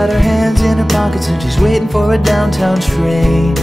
got her hands in her pockets and she's waiting for a downtown train.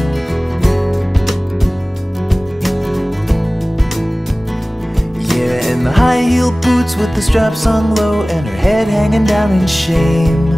Yeah, in the high heel boots with the straps hung low and her head hanging down in shame.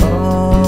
Oh,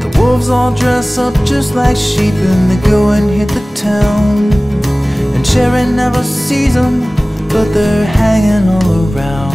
the wolves all dress up just like sheep and they go and hit the town. And Sharon never sees them, but they're hanging all around.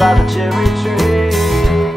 By the cherry tree.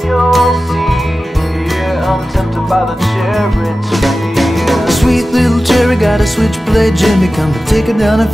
You'll see, yeah, I'm tempted by the cherry tree. Sweet little cherry got a switchblade Jimmy come to take her down and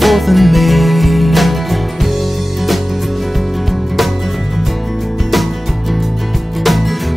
Main.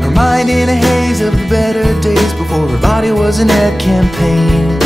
Her mind in a haze of the better days before her body was an ad campaign.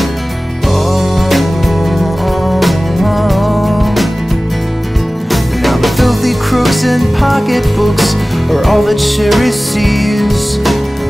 Pocketbooks are all that Sherry sees.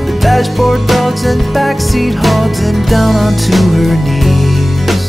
The dashboard dogs and backseat hogs and down onto her knees.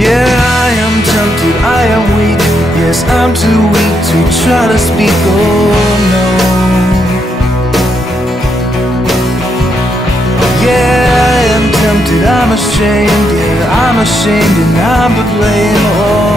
Yeah, I am tempted, I am weak. Yes, I'm too weak to try to speak. Oh no. Yeah, I am tempted, I'm ashamed. I'm ashamed and I'm to blame. No.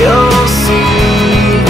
You'll see.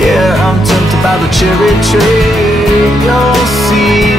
Yeah, I'm tempted by the cherry tree. You'll see.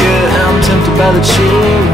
Yeah, I'm tempted by the cherry.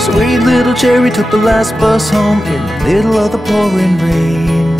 Sweet little cherry took the last bus home in the middle of the pouring rain.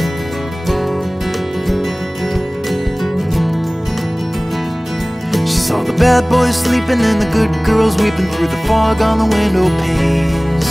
She saw the bad boys sleeping and the good girls weeping through the fog on the window panes.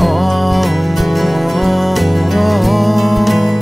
Oh, oh.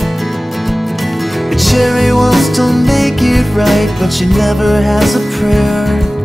But Cherry wants to make it right, but she never has a prayer.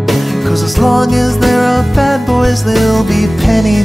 Cause as long as there are bad boys, there'll be penny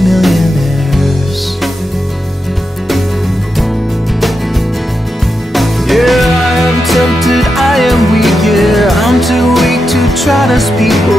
am weak, yeah, I'm too weak to try to speak. Oh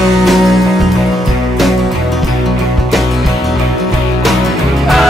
no.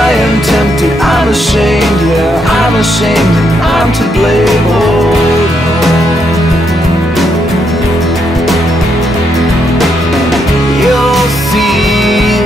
I am tempted, I'm ashamed, yeah, I'm ashamed, I'm to blame. Oh. You'll see,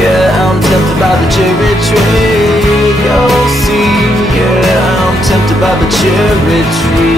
yeah, I'm tempted by the cherry tree. You'll see, yeah, I'm tempted by the cherry tree.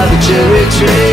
By the cherry tree.